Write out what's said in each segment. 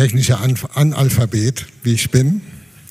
technische Analphabet, wie ich bin,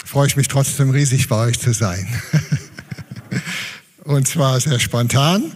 freue ich mich trotzdem riesig bei euch zu sein. und zwar sehr spontan.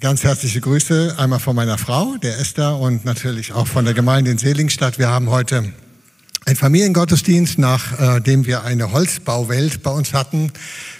Ganz herzliche Grüße einmal von meiner Frau, der Esther, und natürlich auch von der Gemeinde in Seligenstadt. Wir haben heute ein Familiengottesdienst, nachdem wir eine Holzbauwelt bei uns hatten,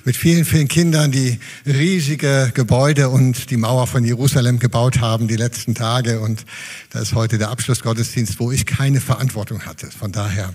mit vielen, vielen Kindern, die riesige Gebäude und die Mauer von Jerusalem gebaut haben die letzten Tage. Und da ist heute der Abschlussgottesdienst, wo ich keine Verantwortung hatte. Von daher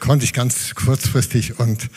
konnte ich ganz kurzfristig und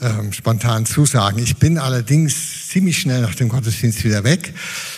ähm, spontan zusagen. Ich bin allerdings ziemlich schnell nach dem Gottesdienst wieder weg,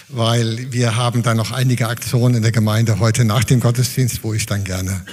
weil wir haben dann noch einige Aktionen in der Gemeinde heute nach dem Gottesdienst, wo ich dann gerne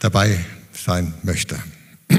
dabei sein möchte.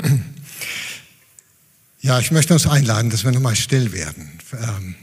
Ja, ich möchte uns einladen, dass wir nochmal still werden. Ähm,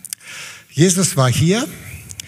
Jesus war hier,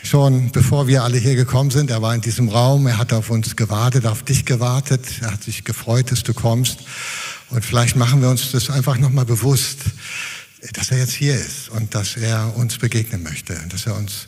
schon bevor wir alle hier gekommen sind. Er war in diesem Raum, er hat auf uns gewartet, auf dich gewartet. Er hat sich gefreut, dass du kommst. Und vielleicht machen wir uns das einfach nochmal bewusst, dass er jetzt hier ist und dass er uns begegnen möchte, dass er uns,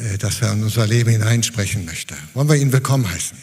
äh, dass er in unser Leben hineinsprechen möchte. Wollen wir ihn willkommen heißen?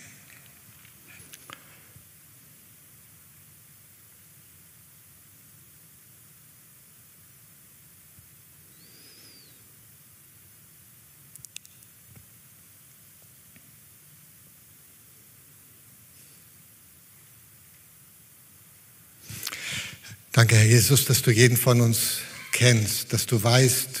Danke, Herr Jesus, dass du jeden von uns kennst, dass du weißt,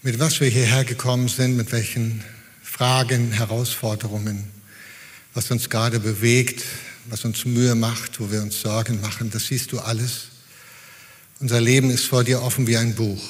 mit was wir hierher gekommen sind, mit welchen Fragen, Herausforderungen, was uns gerade bewegt, was uns Mühe macht, wo wir uns Sorgen machen. Das siehst du alles. Unser Leben ist vor dir offen wie ein Buch.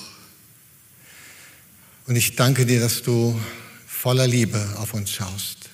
Und ich danke dir, dass du voller Liebe auf uns schaust.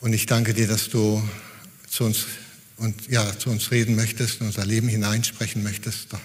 Und ich danke dir, dass du zu uns und ja, zu uns reden möchtest, in unser Leben hineinsprechen möchtest. Und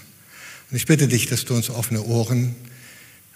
ich bitte dich, dass du uns offene Ohren,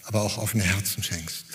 aber auch offene Herzen schenkst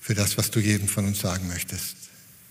für das, was du jedem von uns sagen möchtest.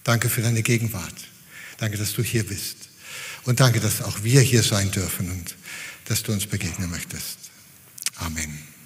Danke für deine Gegenwart. Danke, dass du hier bist. Und danke, dass auch wir hier sein dürfen und dass du uns begegnen möchtest. Amen.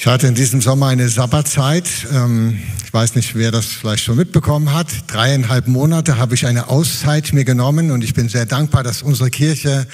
Ich hatte in diesem Sommer eine Sabbatzeit. Ähm, ich weiß nicht, wer das vielleicht schon mitbekommen hat. Dreieinhalb Monate habe ich eine Auszeit mir genommen und ich bin sehr dankbar, dass unsere Kirche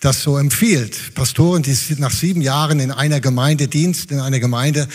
das so empfiehlt. Pastoren, die nach sieben Jahren in einer Gemeinde Dienst, in einer Gemeinde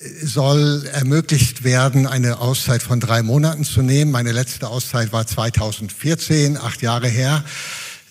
äh, soll ermöglicht werden, eine Auszeit von drei Monaten zu nehmen. Meine letzte Auszeit war 2014, acht Jahre her.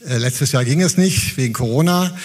Äh, letztes Jahr ging es nicht wegen Corona.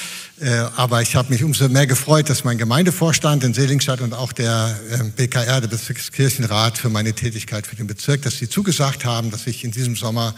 Äh, aber ich habe mich umso mehr gefreut, dass mein Gemeindevorstand in Seligenstadt und auch der BKR, ähm, der Bezirkskirchenrat für meine Tätigkeit für den Bezirk, dass sie zugesagt haben, dass ich in diesem Sommer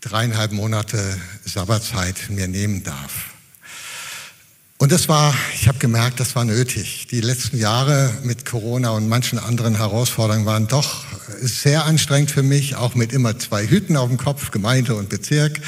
dreieinhalb Monate Sabbatzeit mir nehmen darf. Und das war, ich habe gemerkt, das war nötig. Die letzten Jahre mit Corona und manchen anderen Herausforderungen waren doch sehr anstrengend für mich, auch mit immer zwei Hüten auf dem Kopf, Gemeinde und Bezirk.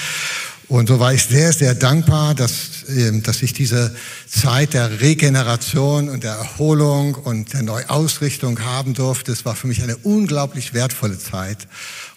Und so war ich sehr, sehr dankbar, dass, ähm, dass ich diese Zeit der Regeneration und der Erholung und der Neuausrichtung haben durfte. Es war für mich eine unglaublich wertvolle Zeit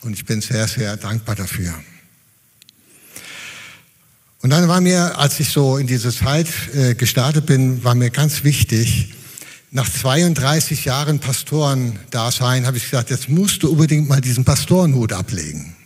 und ich bin sehr, sehr dankbar dafür. Und dann war mir, als ich so in diese Zeit äh, gestartet bin, war mir ganz wichtig, nach 32 Jahren Pastorendasein habe ich gesagt, jetzt musst du unbedingt mal diesen Pastorenhut ablegen.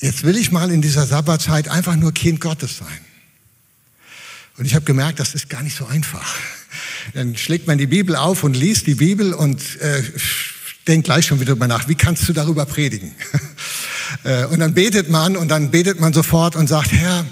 Jetzt will ich mal in dieser Sabbatzeit einfach nur Kind Gottes sein. Und ich habe gemerkt, das ist gar nicht so einfach. Dann schlägt man die Bibel auf und liest die Bibel und äh, denkt gleich schon wieder darüber nach, wie kannst du darüber predigen? äh, und dann betet man und dann betet man sofort und sagt, Herr,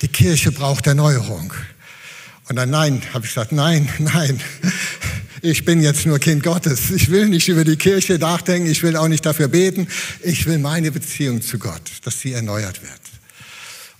die Kirche braucht Erneuerung. Und dann nein, habe ich gesagt, nein, nein ich bin jetzt nur Kind Gottes. Ich will nicht über die Kirche nachdenken, ich will auch nicht dafür beten. Ich will meine Beziehung zu Gott, dass sie erneuert wird.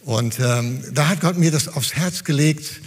Und ähm, da hat Gott mir das aufs Herz gelegt,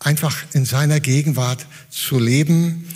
einfach in seiner Gegenwart zu leben.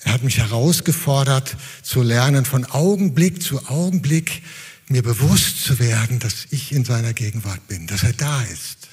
Er hat mich herausgefordert, zu lernen, von Augenblick zu Augenblick mir bewusst zu werden, dass ich in seiner Gegenwart bin, dass er da ist.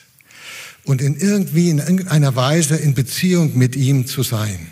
Und in irgendwie, in irgendeiner Weise in Beziehung mit ihm zu sein.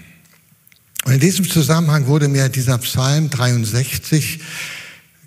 Und in diesem Zusammenhang wurde mir dieser Psalm 63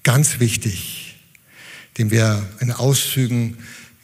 ganz wichtig, den wir in Auszügen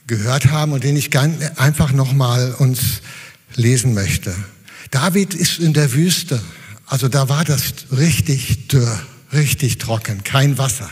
gehört haben und den ich einfach nochmal uns lesen möchte. David ist in der Wüste Also da war das richtig dürr, richtig trocken, kein Wasser.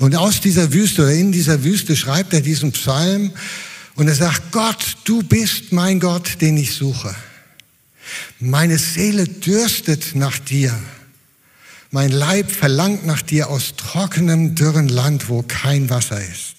Und aus dieser Wüste oder in dieser Wüste schreibt er diesen Psalm und er sagt, Gott, du bist mein Gott, den ich suche. Meine Seele dürstet nach dir. Mein Leib verlangt nach dir aus trockenem, dürren Land, wo kein Wasser ist.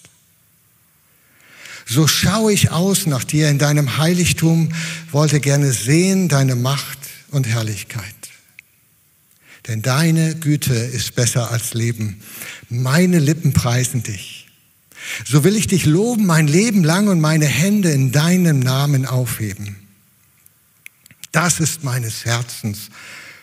So schaue ich aus nach dir in deinem Heiligtum, wollte gerne sehen deine Macht und Herrlichkeit. Denn deine Güte ist besser als Leben. Meine Lippen preisen dich. So will ich dich loben mein Leben lang und meine Hände in deinem Namen aufheben. Das ist meines Herzens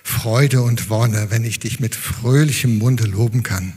Freude und Wonne, wenn ich dich mit fröhlichem Munde loben kann.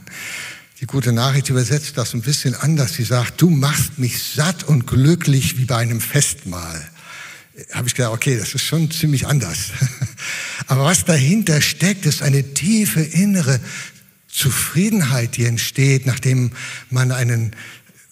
Die gute Nachricht übersetzt das ein bisschen anders. Sie sagt, du machst mich satt und glücklich wie bei einem Festmahl. Habe ich gedacht, okay, das ist schon ziemlich anders. Aber was dahinter steckt, ist eine tiefe innere Zufriedenheit, die entsteht, nachdem man einen,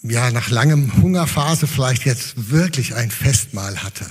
ja, nach langem Hungerphase vielleicht jetzt wirklich ein Festmahl hatte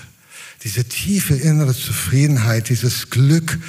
diese tiefe innere Zufriedenheit, dieses Glück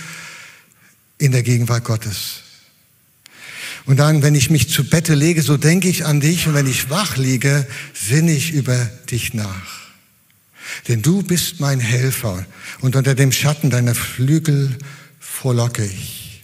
in der Gegenwart Gottes. Und dann, wenn ich mich zu Bette lege, so denke ich an dich und wenn ich wach liege, sinne ich über dich nach. Denn du bist mein Helfer und unter dem Schatten deiner Flügel frohlocke ich.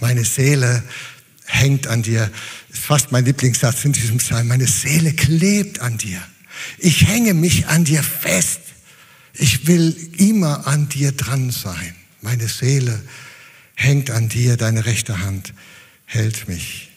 Meine Seele hängt an dir. Ist fast mein Lieblingssatz in diesem Psalm. Meine Seele klebt an dir. Ich hänge mich an dir fest. Ich will immer an dir dran sein. Meine Seele hängt an dir, deine rechte Hand hält mich.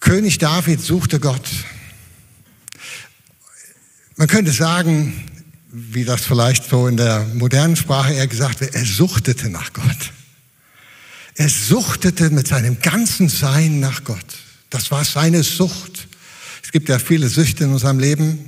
König David suchte Gott. Man könnte sagen, wie das vielleicht so in der modernen Sprache eher gesagt wird, er suchtete nach Gott. Er suchtete mit seinem ganzen Sein nach Gott. Das war seine Sucht. Es gibt ja viele Süchte in unserem Leben,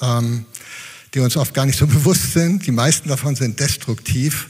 ähm, die uns oft gar nicht so bewusst sind. Die meisten davon sind destruktiv.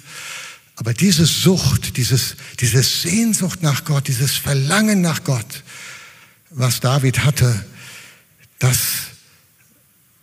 Aber diese Sucht, dieses, diese Sehnsucht nach Gott, dieses Verlangen nach Gott, was David hatte, das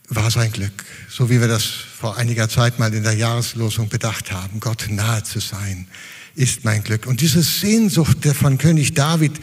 war sein Glück. So wie wir das vor einiger Zeit mal in der Jahreslosung bedacht haben. Gott nahe zu sein, ist mein Glück. Und diese Sehnsucht von König David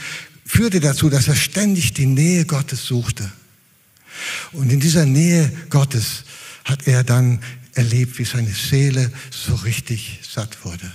führte dazu, dass er ständig die Nähe Gottes suchte. Und in dieser Nähe Gottes hat er dann erlebt, wie seine Seele so richtig satt wurde.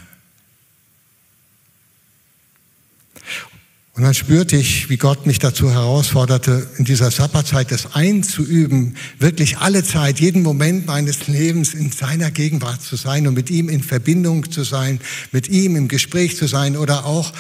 Und dann spürte ich, wie Gott mich dazu herausforderte, in dieser Sabbatzeit das einzuüben, wirklich alle Zeit, jeden Moment meines Lebens in seiner Gegenwart zu sein und mit ihm in Verbindung zu sein, mit ihm im Gespräch zu sein oder auch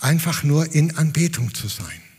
einfach nur in Anbetung zu sein.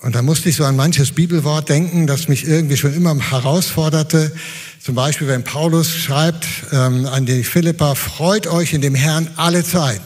Und da musste ich so an manches Bibelwort denken, das mich irgendwie schon immer herausforderte. Zum Beispiel, wenn Paulus schreibt ähm, an die Philippa, freut euch in dem Herrn alle Zeit.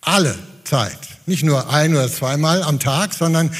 Alle Zeit. Nicht nur ein oder zweimal am Tag, sondern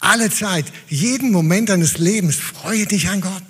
alle Zeit. Jeden Moment deines Lebens freue dich an Gott.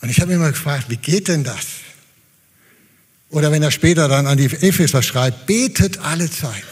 Und ich habe mich immer gefragt, wie geht denn das? Oder wenn er später dann an die Epheser schreibt, betet alle Zeit.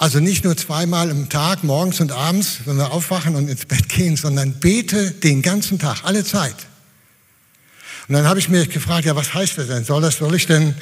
Also nicht nur zweimal im Tag, morgens und abends, wenn wir aufwachen und ins Bett gehen, sondern bete den ganzen Tag, alle Zeit. Und dann habe ich mich gefragt, ja, was heißt das denn? Soll das, soll ich denn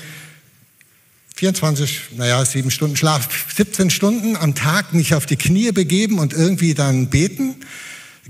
24, naja, sieben Stunden Schlaf, 17 Stunden am Tag mich auf die Knie begeben und irgendwie dann beten?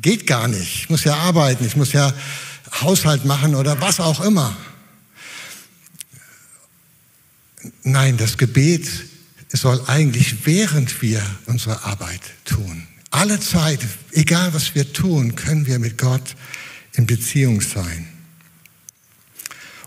Geht gar nicht. Ich muss ja arbeiten, ich muss ja Haushalt machen oder was auch immer. Nein, das Gebet soll eigentlich, während wir unsere Arbeit tun, alle Zeit, egal was wir tun, können wir mit Gott in Beziehung sein.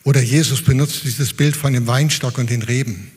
Oder Jesus benutzt dieses Bild von dem Weinstock und den Reben,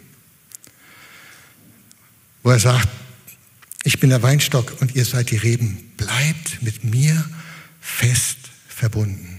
wo er sagt, ich bin der Weinstock und ihr seid die Reben. Bleibt mit mir fest verbunden.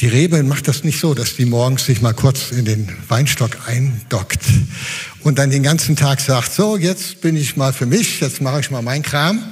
Die Rebe macht das nicht so, dass die morgens sich mal kurz in den Weinstock eindockt und dann den ganzen Tag sagt, so, jetzt bin ich mal für mich, jetzt mache ich mal meinen Kram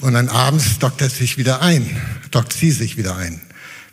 und dann abends dockt er sich wieder ein, dockt sie sich wieder ein.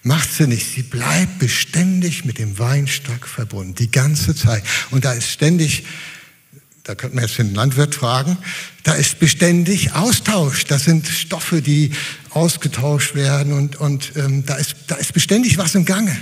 Macht sie nicht, sie bleibt beständig mit dem Weinstock verbunden, die ganze Zeit. Und da ist ständig da könnte man jetzt den Landwirt fragen, da ist beständig Austausch. Da sind Stoffe, die ausgetauscht werden und, und ähm, da, ist, da ist beständig was im Gange.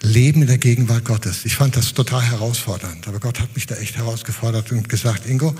Leben in der Gegenwart Gottes. Ich fand das total herausfordernd, aber Gott hat mich da echt herausgefordert und gesagt, Ingo,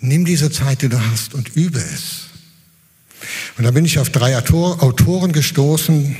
nimm diese Zeit, die du hast und übe es. Und da bin ich auf drei Autoren gestoßen,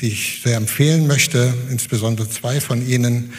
die ich sehr empfehlen möchte, insbesondere zwei von ihnen.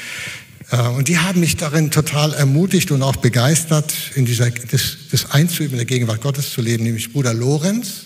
Äh, und die haben mich darin total ermutigt und auch begeistert, in dieser, das, das einzuüben, in der Gegenwart Gottes zu leben, nämlich Bruder Lorenz,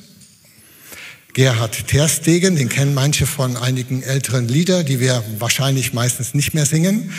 Gerhard Terstegen, den kennen manche von einigen älteren Lieder, die wir wahrscheinlich meistens nicht mehr singen,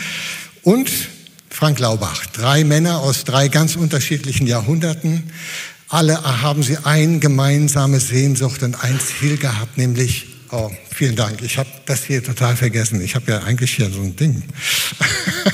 und Frank Laubach, drei Männer aus drei ganz unterschiedlichen Jahrhunderten. Alle haben sie ein gemeinsame Sehnsucht und ein Ziel gehabt, nämlich Oh, vielen Dank. Ich habe das hier total vergessen. Ich habe ja eigentlich hier so ein Ding.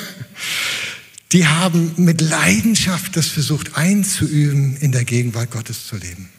Die haben mit Leidenschaft das versucht einzuüben, in der Gegenwart Gottes zu leben.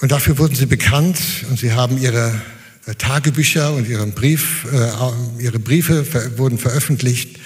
Und dafür wurden sie bekannt und sie haben ihre äh, Tagebücher und ihren Brief, äh, ihre Briefe wurden veröffentlicht.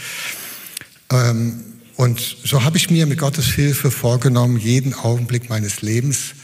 Ähm, und so habe ich mir mit Gottes Hilfe vorgenommen, jeden Augenblick meines Lebens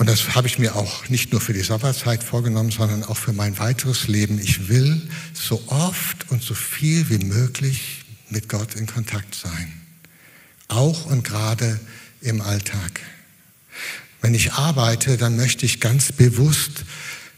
und das habe ich mir auch nicht nur für die Sabbatzeit vorgenommen, sondern auch für mein weiteres Leben. Ich will so oft und so viel wie möglich mit Gott in Kontakt sein. Auch und gerade im Alltag. Wenn ich arbeite, dann möchte ich ganz bewusst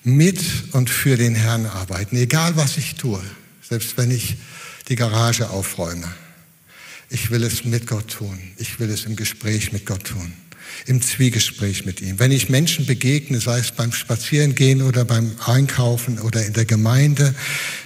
mit und für den Herrn arbeiten, egal was ich tue, selbst wenn ich die Garage aufräume. Ich will es mit Gott tun. Ich will es im Gespräch mit Gott tun im Zwiegespräch mit ihm. Wenn ich Menschen begegne, sei es beim Spazierengehen oder beim Einkaufen oder in der Gemeinde,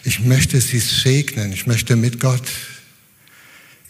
ich möchte sie segnen. Ich möchte mit Gott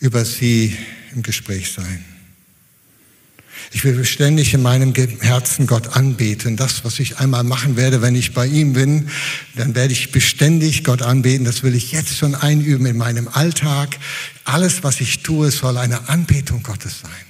über sie im Gespräch sein. Ich will beständig in meinem Herzen Gott anbeten. Das, was ich einmal machen werde, wenn ich bei ihm bin, dann werde ich beständig Gott anbeten. Das will ich jetzt schon einüben in meinem Alltag. Alles, was ich tue, soll eine Anbetung Gottes sein.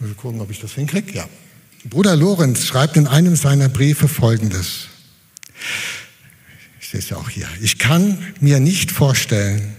Mal gucken, ob ich das hinkriege. Ja. Bruder Lorenz schreibt in einem seiner Briefe Folgendes. Ich sehe es ja auch hier. Ich kann mir nicht vorstellen,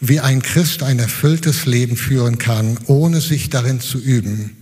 wie ein Christ ein erfülltes Leben führen kann, ohne sich darin zu üben,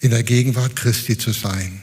in der Gegenwart Christi zu sein.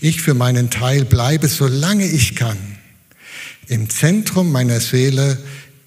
Ich für meinen Teil bleibe, solange ich kann, im Zentrum meiner Seele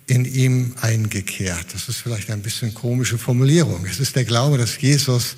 in ihm eingekehrt. Das ist vielleicht ein bisschen komische Formulierung. Es ist der Glaube, dass Jesus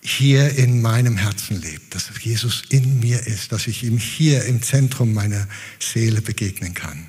hier in meinem Herzen lebt, dass Jesus in mir ist, dass ich ihm hier im Zentrum meiner Seele begegnen kann.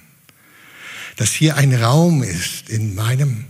Dass hier ein Raum ist in meinem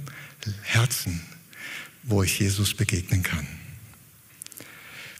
Herzen, wo ich Jesus begegnen kann.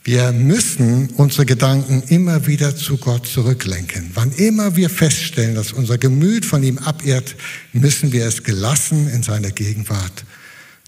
Wir müssen unsere Gedanken immer wieder zu Gott zurücklenken. Wann immer wir feststellen, dass unser Gemüt von ihm abirrt, müssen wir es gelassen in seiner Gegenwart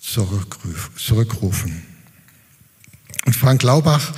zurückrufen. Und Frank Laubach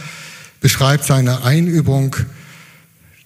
beschreibt seine Einübung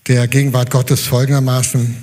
der Gegenwart Gottes folgendermaßen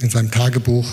in seinem Tagebuch.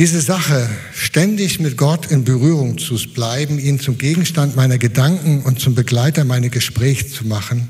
Diese Sache, ständig mit Gott in Berührung zu bleiben, ihn zum Gegenstand meiner Gedanken und zum Begleiter meiner Gespräche zu machen,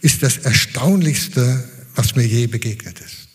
ist das Erstaunlichste, was mir je begegnet ist.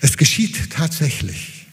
Es geschieht tatsächlich.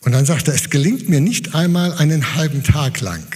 Und dann sagt er, es gelingt mir nicht einmal einen halben Tag lang.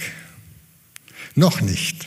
Noch nicht.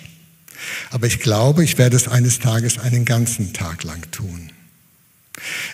Aber ich glaube, ich werde es eines Tages einen ganzen Tag lang tun.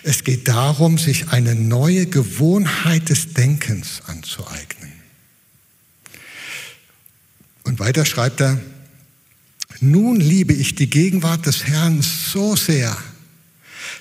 Es geht darum, sich eine neue Gewohnheit des Denkens anzueignen. Und weiter schreibt er, nun liebe ich die Gegenwart des Herrn so sehr,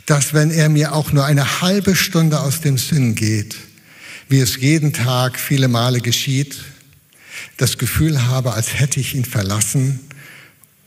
dass wenn er mir auch nur eine halbe Stunde aus dem Sinn geht, wie es jeden Tag viele Male geschieht, das Gefühl habe, als hätte ich ihn verlassen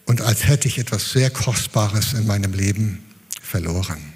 und als hätte ich etwas sehr Kostbares in meinem Leben verloren.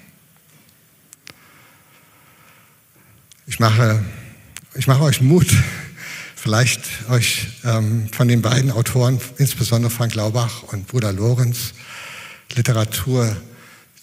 Ich mache, ich mache euch Mut, vielleicht euch ähm, von den beiden Autoren, insbesondere Frank Laubach und Bruder Lorenz, Literatur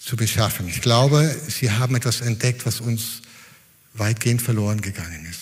zu beschaffen. Ich glaube, sie haben etwas entdeckt, was uns weitgehend verloren gegangen ist.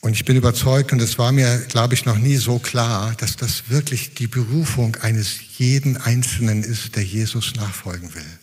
Und ich bin überzeugt, und es war mir, glaube ich, noch nie so klar, dass das wirklich die Berufung eines jeden Einzelnen ist, der Jesus nachfolgen will.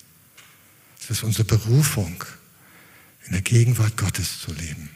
Es ist unsere Berufung, in der Gegenwart Gottes zu leben.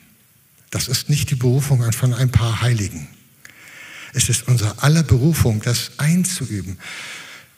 Das ist nicht die Berufung von ein paar Heiligen. Es ist unsere aller Berufung, das einzuüben.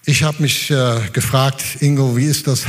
Ich habe mich äh, gefragt, Ingo, wie ist das?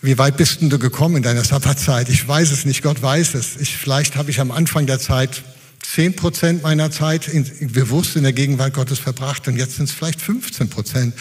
Wie weit bist denn du gekommen in deiner Sabbatzeit? Ich weiß es nicht, Gott weiß es. Ich, vielleicht habe ich am Anfang der Zeit zehn Prozent meiner Zeit in, bewusst in der Gegenwart Gottes verbracht und jetzt sind es vielleicht 15 Prozent.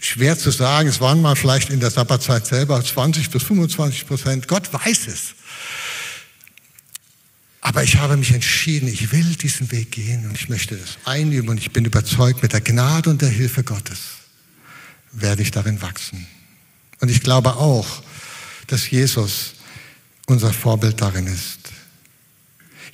Schwer zu sagen, es waren mal vielleicht in der Sabbatzeit selber 20 bis 25 Prozent. Gott weiß es. Aber ich habe mich entschieden, ich will diesen Weg gehen und ich möchte das einüben und ich bin überzeugt, mit der Gnade und der Hilfe Gottes werde ich darin wachsen. Und ich glaube auch, dass Jesus unser Vorbild darin ist.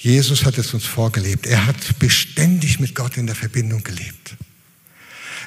Jesus hat es uns vorgelebt. Er hat beständig mit Gott in der Verbindung gelebt.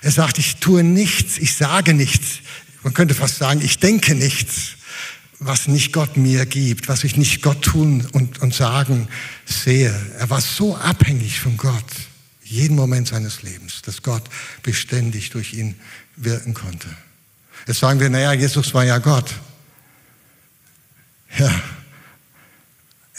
Er sagt, ich tue nichts, ich sage nichts. Man könnte fast sagen, ich denke nichts, was nicht Gott mir gibt, was ich nicht Gott tun und, und sagen sehe. Er war so abhängig von Gott, jeden Moment seines Lebens, dass Gott beständig durch ihn wirken konnte. Jetzt sagen wir, naja, Jesus war ja Gott. Ja,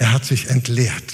er hat sich entleert.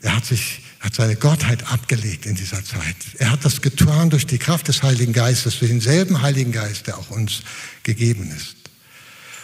Er hat sich hat seine Gottheit abgelegt in dieser Zeit. Er hat das getan durch die Kraft des Heiligen Geistes, durch denselben Heiligen Geist, der auch uns gegeben ist.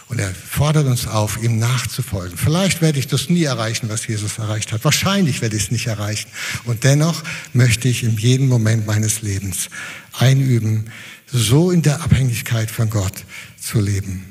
Und er fordert uns auf, ihm nachzufolgen. Vielleicht werde ich das nie erreichen, was Jesus erreicht hat. Wahrscheinlich werde ich es nicht erreichen. Und dennoch möchte ich in jedem Moment meines Lebens einüben, so in der Abhängigkeit von Gott zu leben.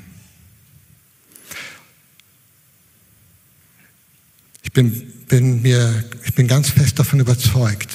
Ich bin, bin, mir, ich bin ganz fest davon überzeugt,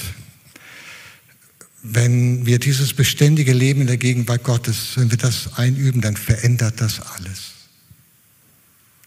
wenn wir dieses beständige Leben in der Gegenwart Gottes, wenn wir das einüben, dann verändert das alles.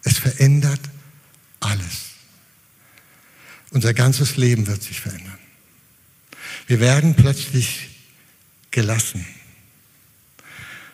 Es verändert alles. Unser ganzes Leben wird sich verändern. Wir werden plötzlich gelassen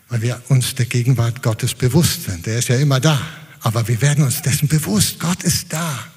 weil wir uns der Gegenwart Gottes bewusst sind. Der ist ja immer da, aber wir werden uns dessen bewusst. Gott ist da.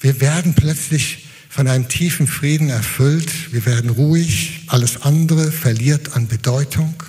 Wir werden plötzlich von einem tiefen Frieden erfüllt. Wir werden ruhig. Alles andere verliert an Bedeutung.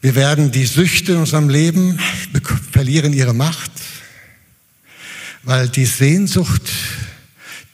Wir werden die Süchte in unserem Leben verlieren ihre Macht, weil die Sehnsucht,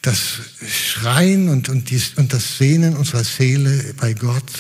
das Schreien und, und, dies, und das Sehnen unserer Seele bei Gott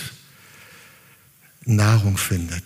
Nahrung findet.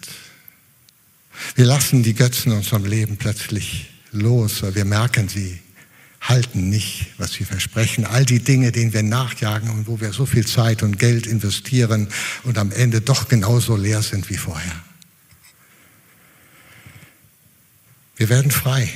Wir lassen die Götzen in unserem Leben plötzlich los, weil wir merken, sie halten nicht, was sie versprechen. All die Dinge, denen wir nachjagen und wo wir so viel Zeit und Geld investieren und am Ende doch genauso leer sind wie vorher. Wir werden frei.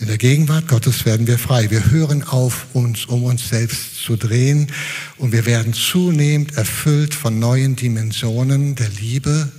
In der Gegenwart Gottes werden wir frei. Wir hören auf, uns um uns selbst zu drehen und wir werden zunehmend erfüllt von neuen Dimensionen der Liebe,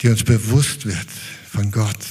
die uns bewusst wird von Gott,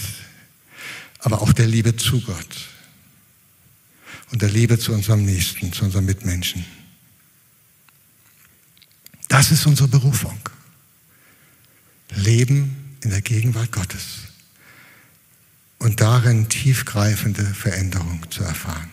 aber auch der Liebe zu Gott und der Liebe zu unserem Nächsten, zu unseren Mitmenschen. Das ist unsere Berufung. Leben in der Gegenwart Gottes und darin tiefgreifende Veränderung zu erfahren.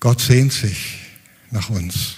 Gott sehnt sich nach uns.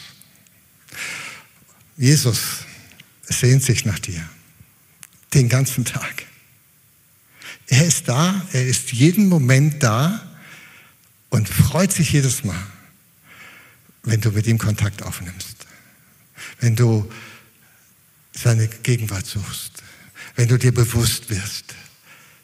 Jesus sehnt sich nach dir. Den ganzen Tag. Er ist da, er ist jeden Moment da und freut sich jedes Mal, wenn du mit ihm Kontakt aufnimmst. Wenn du seine Gegenwart suchst wenn du dir bewusst wirst,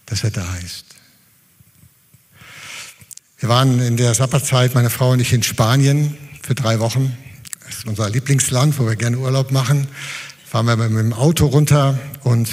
dass er da ist. Wir waren in der Sabbatzeit, meine Frau und ich, in Spanien für drei Wochen. Das ist unser Lieblingsland, wo wir gerne Urlaub machen. Fahren wir mit dem Auto runter und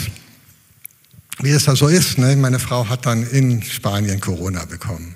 wie es da so ist, ne, meine Frau hat dann in Spanien Corona bekommen.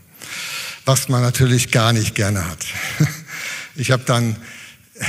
Was man natürlich gar nicht gerne hat. Ich habe dann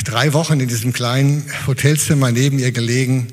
drei Wochen in diesem kleinen Hotelzimmer neben ihr gelegen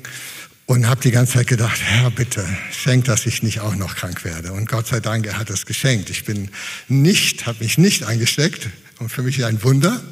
und habe die ganze Zeit gedacht, Herr, bitte, schenk, dass ich nicht auch noch krank werde. Und Gott sei Dank, er hat es geschenkt. Ich bin nicht, habe mich nicht angesteckt und für mich ein Wunder.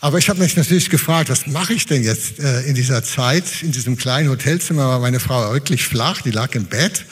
Aber ich habe mich natürlich gefragt, was mache ich denn jetzt äh, in dieser Zeit? In diesem kleinen Hotelzimmer war meine Frau wirklich flach, die lag im Bett.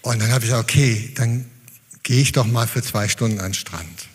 Und dann habe ich gesagt, okay, dann gehe ich doch mal für zwei Stunden an den Strand.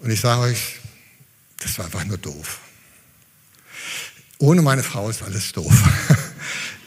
Und ich sage euch, das war einfach nur doof. Ohne meine Frau ist alles doof.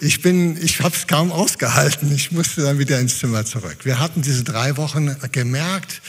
Ich bin, ich habe es kaum ausgehalten. Ich musste dann wieder ins Zimmer zurück. Wir hatten diese drei Wochen gemerkt,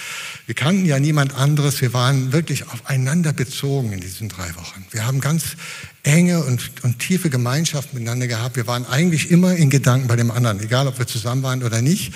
wir kannten ja niemand anderes. Wir waren wirklich aufeinander bezogen in diesen drei Wochen. Wir haben ganz enge und, und tiefe Gemeinschaft miteinander gehabt. Wir waren eigentlich immer in Gedanken bei dem anderen, egal ob wir zusammen waren oder nicht.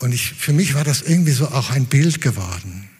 Und ich, für mich war das irgendwie so auch ein Bild geworden.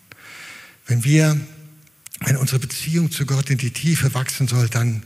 Wenn wir, wenn unsere Beziehung zu Gott in die Tiefe wachsen soll, dann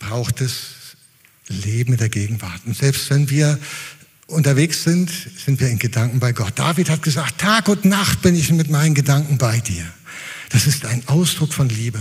braucht es Leben in der Gegenwart. Und selbst wenn wir unterwegs sind, sind wir in Gedanken bei Gott. David hat gesagt, Tag und Nacht bin ich mit meinen Gedanken bei dir. Das ist ein Ausdruck von Liebe.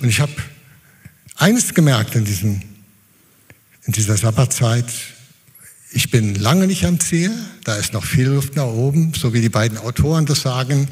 Und ich habe eines gemerkt in, diesem, in dieser Sabbatzeit, ich bin lange nicht am Ziel, da ist noch viel Luft nach oben, so wie die beiden Autoren das sagen.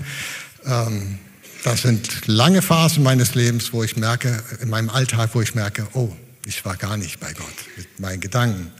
Ähm, das sind lange Phasen meines Lebens, wo ich merke, in meinem Alltag, wo ich merke, oh, ich war gar nicht bei Gott mit meinen Gedanken.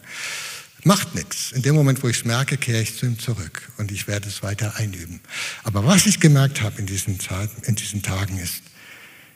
Macht nichts. In dem Moment, wo ich es merke, kehre ich zu ihm zurück und ich werde es weiter einüben. Aber was ich gemerkt habe in diesen, in diesen Tagen ist,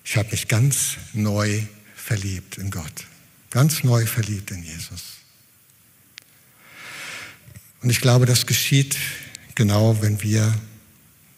ich habe mich ganz neu verliebt in Gott. Ganz neu verliebt in Jesus. Und ich glaube, das geschieht genau, wenn wir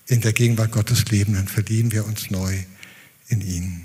in der Gegenwart Gottes leben, dann verlieben wir uns neu in ihn.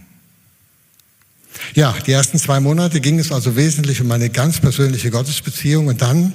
Ja, die ersten zwei Monate ging es also wesentlich um meine ganz persönliche Gottesbeziehung und dann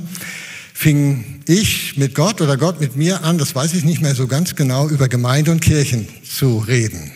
fing ich mit Gott oder Gott mit mir an, das weiß ich nicht mehr so ganz genau, über Gemeinde und Kirchen zu reden.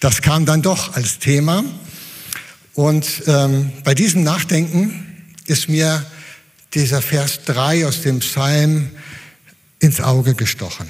Das kam dann doch als Thema und ähm, bei diesem Nachdenken ist mir dieser Vers 3 aus dem Psalm ins Auge gestochen.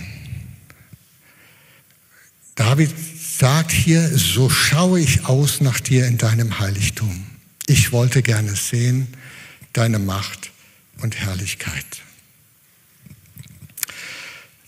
David sagt hier, so schaue ich aus nach dir in deinem Heiligtum. Ich wollte gerne sehen deine Macht und Herrlichkeit.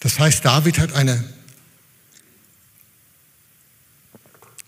Das heißt, David hat eine,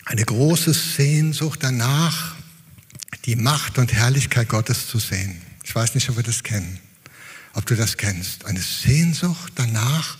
eine große Sehnsucht danach, die Macht und Herrlichkeit Gottes zu sehen. Ich weiß nicht, ob wir das kennen, ob du das kennst. Eine Sehnsucht danach,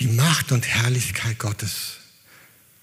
die Macht und Herrlichkeit Gottes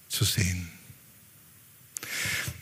zu sehen.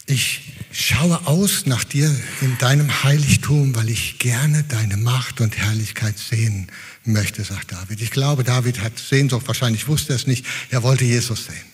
Ich schaue aus nach dir in deinem Heiligtum, weil ich gerne deine Macht und Herrlichkeit sehen möchte, sagt David. Ich glaube, David hat Sehnsucht, wahrscheinlich wusste er es nicht, er wollte Jesus sehen.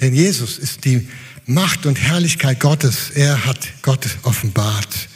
Denn Jesus ist die Macht und Herrlichkeit Gottes. Er hat Gott offenbart.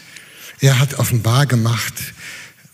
Er hat offenbar gemacht,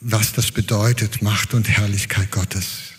was das bedeutet, Macht und Herrlichkeit Gottes.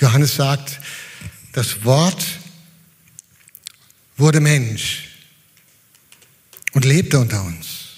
Johannes sagt, das Wort wurde Mensch und lebte unter uns.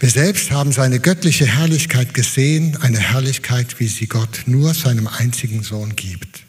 Wir selbst haben seine göttliche Herrlichkeit gesehen, eine Herrlichkeit, wie sie Gott nur seinem einzigen Sohn gibt.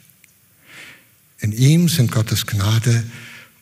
In ihm sind Gottes Gnade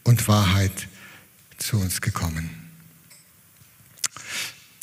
und Wahrheit zu uns gekommen.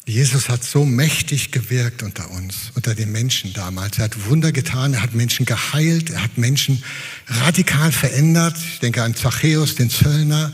Jesus hat so mächtig gewirkt unter uns, unter den Menschen damals. Er hat Wunder getan, er hat Menschen geheilt, er hat Menschen radikal verändert. Ich denke an Zachäus, den Zöllner.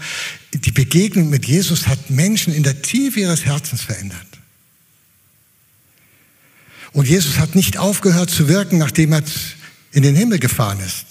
Die Begegnung mit Jesus hat Menschen in der Tiefe ihres Herzens verändert. Und Jesus hat nicht aufgehört zu wirken, nachdem er in den Himmel gefahren ist.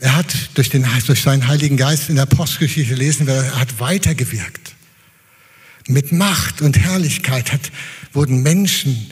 Er hat durch, den, durch seinen Heiligen Geist in der Postgeschichte lesen, er hat weitergewirkt mit Macht und Herrlichkeit hat, wurden Menschen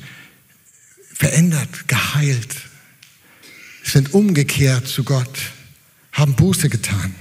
verändert, geheilt, sind umgekehrt zu Gott, haben Buße getan.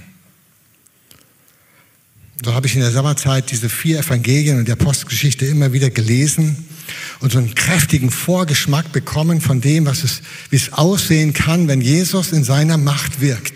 So habe ich in der Sommerzeit diese vier Evangelien und der Postgeschichte immer wieder gelesen und so einen kräftigen Vorgeschmack bekommen von dem, was es, wie es aussehen kann, wenn Jesus in seiner Macht wirkt.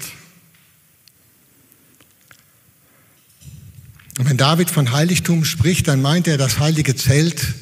Und wenn David von Heiligtum spricht, dann meint er das heilige Zelt,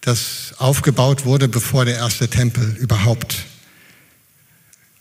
das aufgebaut wurde, bevor der erste Tempel überhaupt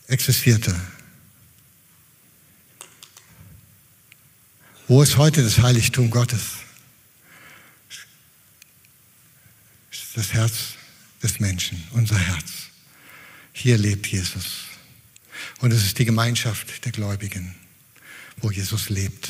existierte. Wo ist heute das Heiligtum Gottes? Das Herz des Menschen, unser Herz. hier lebt Jesus. Und es ist die Gemeinschaft der Gläubigen, wo Jesus lebt,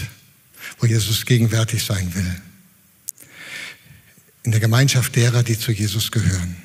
wo Jesus gegenwärtig sein will. In der Gemeinschaft derer, die zu Jesus gehören.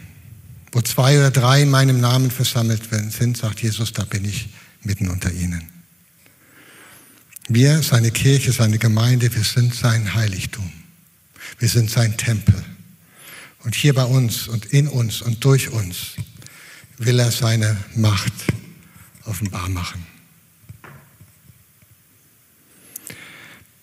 Wo zwei oder drei in meinem Namen versammelt sind, sagt Jesus, da bin ich mitten unter ihnen. Wir, seine Kirche, seine Gemeinde, wir sind sein Heiligtum. Wir sind sein Tempel. Und hier bei uns und in uns und durch uns will er seine Macht offenbar machen.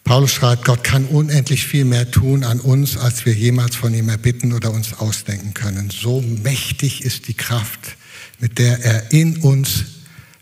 Paulus schreibt, Gott kann unendlich viel mehr tun an uns, als wir jemals von ihm erbitten oder uns ausdenken können. So mächtig ist die Kraft, mit der er in uns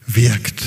wirkt.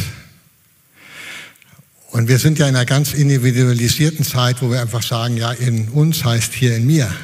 Und wir sind ja in einer ganz individualisierten Zeit, wo wir einfach sagen, ja, in uns heißt hier in mir.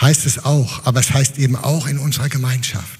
Heißt es auch, aber es heißt eben auch in unserer Gemeinschaft.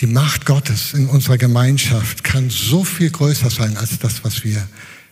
Die Macht Gottes in unserer Gemeinschaft kann so viel größer sein als das, was wir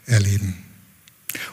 erleben.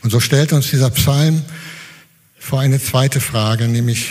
Und so stellt uns dieser Psalm vor eine zweite Frage, nämlich,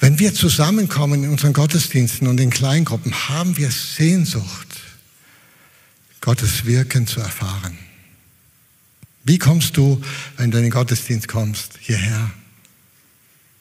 wenn wir zusammenkommen in unseren Gottesdiensten und in Kleingruppen, haben wir Sehnsucht, Gottes Wirken zu erfahren. Wie kommst du, wenn du in den Gottesdienst kommst, hierher?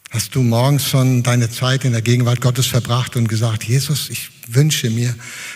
Hast du morgens schon deine Zeit in der Gegenwart Gottes verbracht und gesagt, Jesus, ich wünsche mir,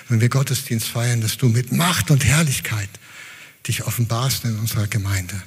wenn wir Gottesdienst feiern, dass du mit Macht und Herrlichkeit dich offenbarst in unserer Gemeinde.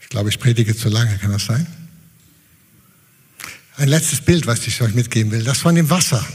Ich glaube, ich predige zu lange, kann das sein? Ein letztes Bild, was ich euch mitgeben will, das von dem Wasser.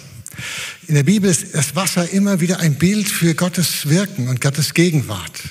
In der Bibel ist das Wasser immer wieder ein Bild für Gottes Wirken und Gottes Gegenwart.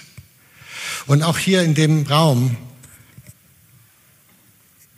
Und auch hier in dem Raum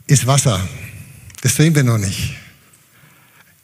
ist Wasser. Das sehen wir noch nicht.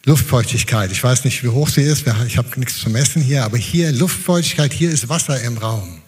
Luftfeuchtigkeit. Ich weiß nicht, wie hoch sie ist. Ich habe nichts zu messen hier, aber hier Luftfeuchtigkeit, hier ist Wasser im Raum.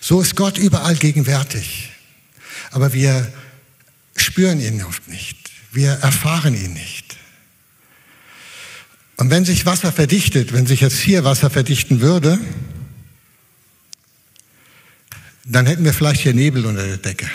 So ist Gott überall gegenwärtig. Aber wir spüren ihn oft nicht. Wir erfahren ihn nicht. Und wenn sich Wasser verdichtet, wenn sich jetzt hier Wasser verdichten würde, dann hätten wir vielleicht hier Nebel unter der Decke.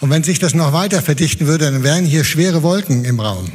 Und wenn sich das noch weiter verdichten würde, dann wären hier schwere Wolken im Raum.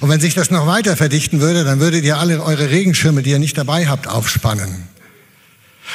Und wenn sich das noch weiter verdichten würde, dann würdet ihr alle eure Regenschirme, die ihr nicht dabei habt, aufspannen.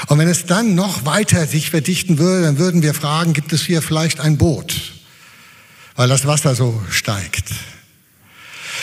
Und wenn es dann noch weiter sich verdichten würde, dann würden wir fragen, gibt es hier vielleicht ein Boot? Weil das Wasser so steigt.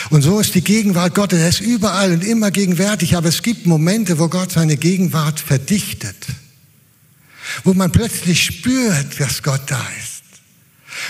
Und so ist die Gegenwart Gottes, er ist überall und immer gegenwärtig, aber es gibt Momente, wo Gott seine Gegenwart verdichtet. Wo man plötzlich spürt, dass Gott da ist.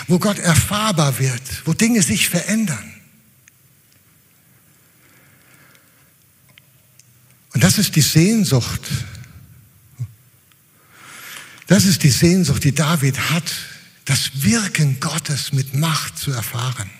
Wo Gott erfahrbar wird, wo Dinge sich verändern. Und das ist die Sehnsucht. Das ist die Sehnsucht, die David hat, das Wirken Gottes mit Macht zu erfahren.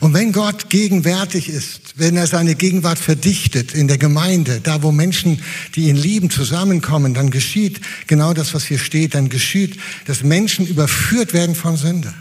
Und wenn Gott gegenwärtig ist, wenn er seine Gegenwart verdichtet in der Gemeinde, da wo Menschen, die ihn lieben, zusammenkommen, dann geschieht genau das, was hier steht, dann geschieht, dass Menschen überführt werden von Sünde.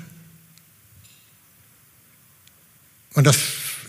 Und das,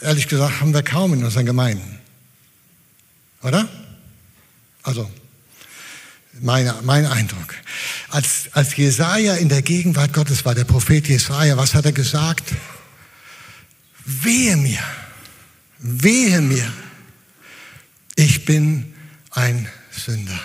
ehrlich gesagt, haben wir kaum in unseren Gemeinden. Oder? Also, mein, mein Eindruck. Als, als Jesaja in der Gegenwart Gottes war, der Prophet Jesaja, was hat er gesagt? Wehe mir, wehe mir, ich bin ein Sünder.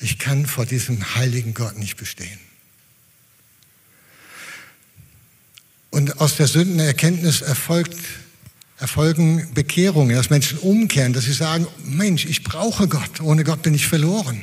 Ich kann vor diesem heiligen Gott nicht bestehen. Und aus der Sündenerkenntnis erfolgt erfolgen Bekehrungen, dass Menschen umkehren, dass sie sagen, Mensch, ich brauche Gott, ohne Gott bin ich verloren.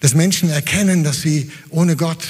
Dass Menschen erkennen, dass sie ohne Gott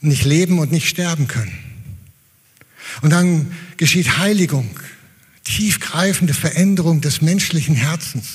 nicht leben und nicht sterben können. Und dann geschieht Heiligung, tiefgreifende Veränderung des menschlichen Herzens.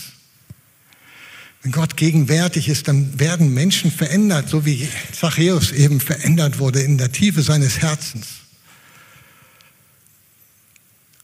Wenn Gott gegenwärtig ist, dann werden Menschen verändert, so wie Zachäus eben verändert wurde in der Tiefe seines Herzens.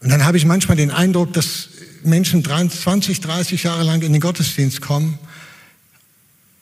Und dann habe ich manchmal den Eindruck, dass Menschen 20, 30 Jahre lang in den Gottesdienst kommen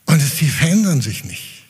und sie verändern sich nicht.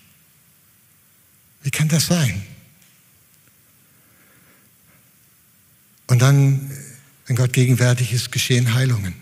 Wie kann das sein? Und dann, wenn Gott gegenwärtig ist, geschehen Heilungen.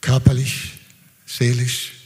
Körperlich, seelisch,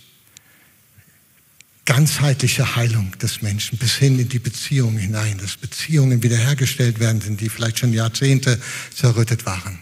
ganzheitliche Heilung des Menschen bis hin in die Beziehungen hinein, dass Beziehungen wiederhergestellt werden sind, die vielleicht schon Jahrzehnte zerrüttet waren.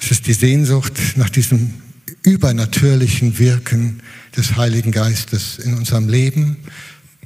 Es ist die Sehnsucht nach diesem übernatürlichen Wirken des Heiligen Geistes in unserem Leben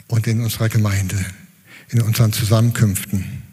und in unserer Gemeinde, in unseren Zusammenkünften.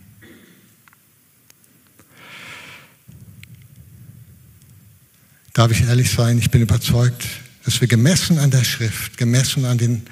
Darf ich ehrlich sein, ich bin überzeugt, dass wir gemessen an der Schrift, gemessen an, den,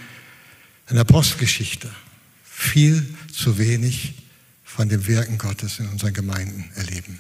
an der Apostelgeschichte, viel zu wenig von dem Wirken Gottes in unseren Gemeinden erleben.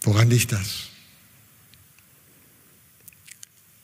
Woran liegt das?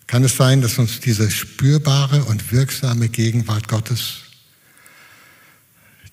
Kann es sein, dass uns diese spürbare und wirksame Gegenwart Gottes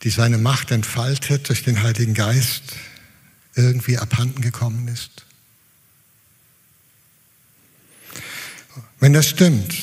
die seine Macht entfaltet durch den Heiligen Geist, irgendwie abhanden gekommen ist? Wenn das stimmt,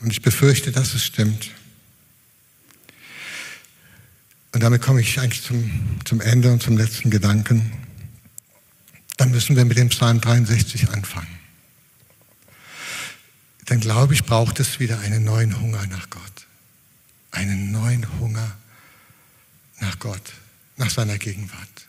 und ich befürchte, dass es stimmt, und damit komme ich eigentlich zum, zum Ende und zum letzten Gedanken, dann müssen wir mit dem Psalm 63 anfangen. Dann glaube ich, braucht es wieder einen neuen Hunger nach Gott. Einen neuen Hunger nach Gott, nach seiner Gegenwart.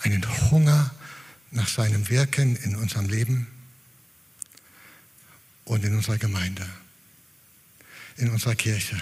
Einen Hunger nach seinem Wirken in unserem Leben und in unserer Gemeinde, in unserer Kirche,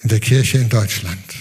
in der Kirche in Deutschland.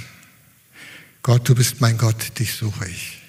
Gott, du bist mein Gott, dich suche ich.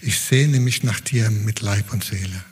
Ich sehne mich nach dir mit Leib und Seele.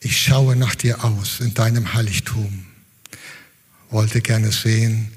Ich schaue nach dir aus in deinem Heiligtum, wollte gerne sehen,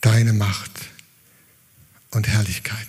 deine Macht und Herrlichkeit.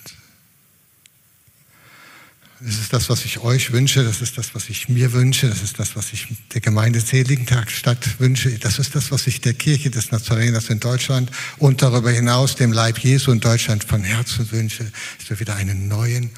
Das ist das, was ich euch wünsche, das ist das, was ich mir wünsche, das ist das, was ich der Gemeinde Seligenstadt wünsche, das ist das, was ich der Kirche des Nazareners in Deutschland und darüber hinaus dem Leib Jesu in Deutschland von Herzen wünsche, dass wir wieder einen neuen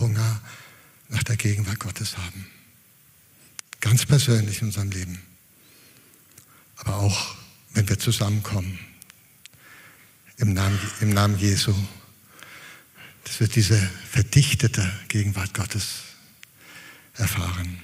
Hunger nach der Gegenwart Gottes haben. Ganz persönlich in unserem Leben, aber auch wenn wir zusammenkommen im Namen, im Namen Jesu, dass wir diese verdichtete Gegenwart Gottes erfahren.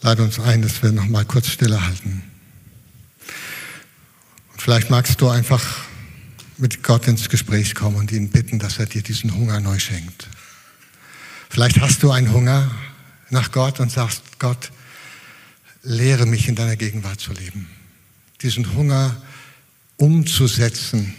Lade uns ein, dass wir noch mal kurz stille halten. Und vielleicht magst du einfach mit Gott ins Gespräch kommen und ihn bitten, dass er dir diesen Hunger neu schenkt. Vielleicht hast du einen Hunger nach Gott und sagst, Gott, lehre mich in deiner Gegenwart zu leben. Diesen Hunger umzusetzen,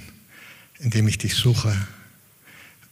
indem ich dich suche,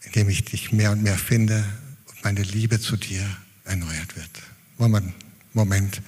indem ich dich mehr und mehr finde und meine Liebe zu dir erneuert wird. Wollen wir einen Moment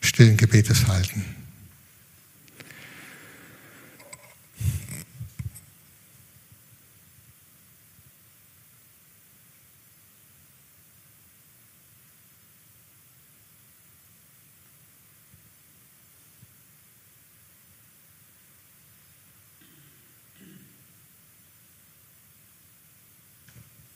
stillen Gebetes halten?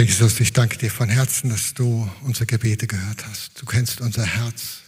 Herr Jesus, ich danke dir von Herzen, dass du unsere Gebete gehört hast. Du kennst unser Herz.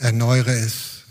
Erneuere es,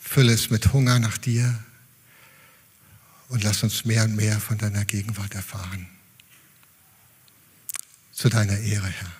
fülle es mit Hunger nach dir und lass uns mehr und mehr von deiner Gegenwart erfahren. Zu deiner Ehre, Herr.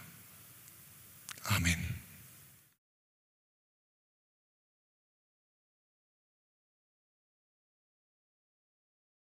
Amen.